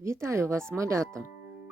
Вітаю вас, малята!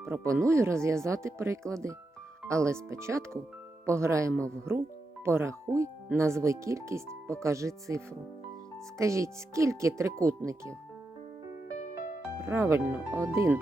Пропоную розв'язати приклади. Але спочатку пограємо в гру Порахуй, назви кількість, покажи цифру. Скажіть, скільки трикутників? Правильно, один.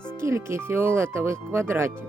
Скільки фіолетових квадратів?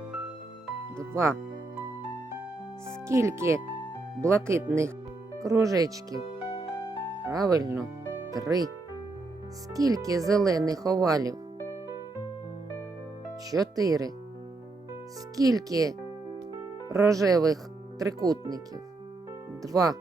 Два. Скільки блакитних кружечків? Правильно, три. Скільки зелених овалів? Чотири. Скільки рожевих трикутників? Два.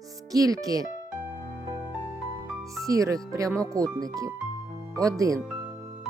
Скільки сірих прямокутників? Один.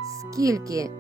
Скільки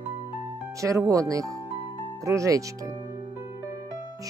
червоних кружечків?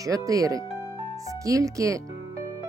Чотири. Скільки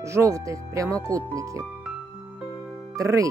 жовтих прямокутників? Три.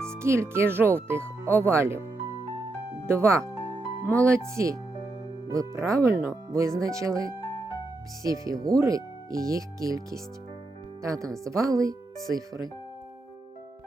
Скільки жовтих овалів? Два. Молодці. Ви правильно визначили всі фігури і їх кількість та назвали цифри.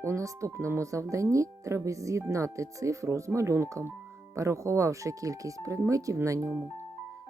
У наступному завданні треба з'єднати цифру з малюнком, порахувавши кількість предметів на ньому.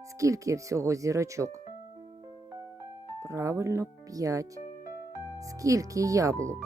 Скільки всього зірочок? Правильно, 5. Скільки яблук?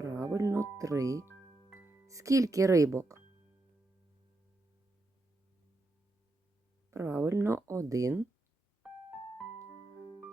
Правильно, 3. Скільки рибок? Правильно, 1.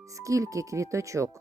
Скільки квіточок?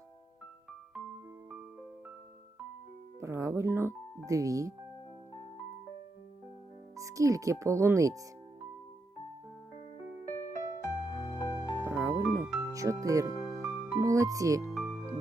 Правильно, 2. Скільки полуниць? Правильно, 4. Молодці,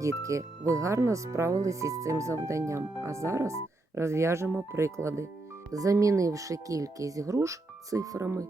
дітки, ви гарно справилися із цим завданням. А зараз розв'яжемо приклади. Замінивши кількість груш цифрами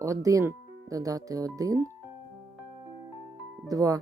1 додати 1, 2,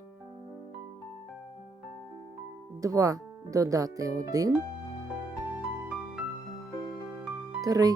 2 додати 1, 3,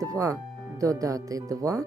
2 додати 2,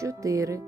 4,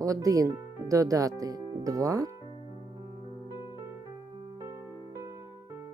1 додати 2,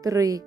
3.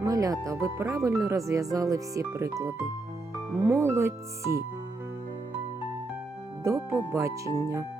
Малята, ви правильно розв'язали всі приклади. Молодці. До побачення!